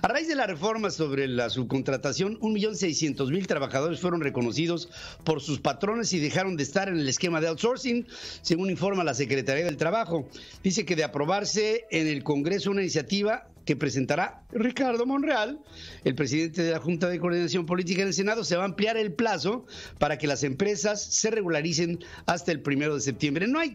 A raíz de la reforma sobre la subcontratación, 1.600.000 trabajadores fueron reconocidos por sus patrones y dejaron de estar en el esquema de outsourcing, según informa la Secretaría del Trabajo. Dice que de aprobarse en el Congreso una iniciativa que presentará Ricardo Monreal, el presidente de la Junta de Coordinación Política en el Senado, se va a ampliar el plazo para que las empresas se regularicen hasta el primero de septiembre. No hay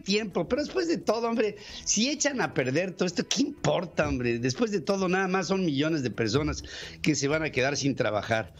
tiempo, pero después de todo, hombre, si echan a perder todo esto, ¿qué importa, hombre? Después de todo, nada más son millones de personas que se van a quedar sin trabajar.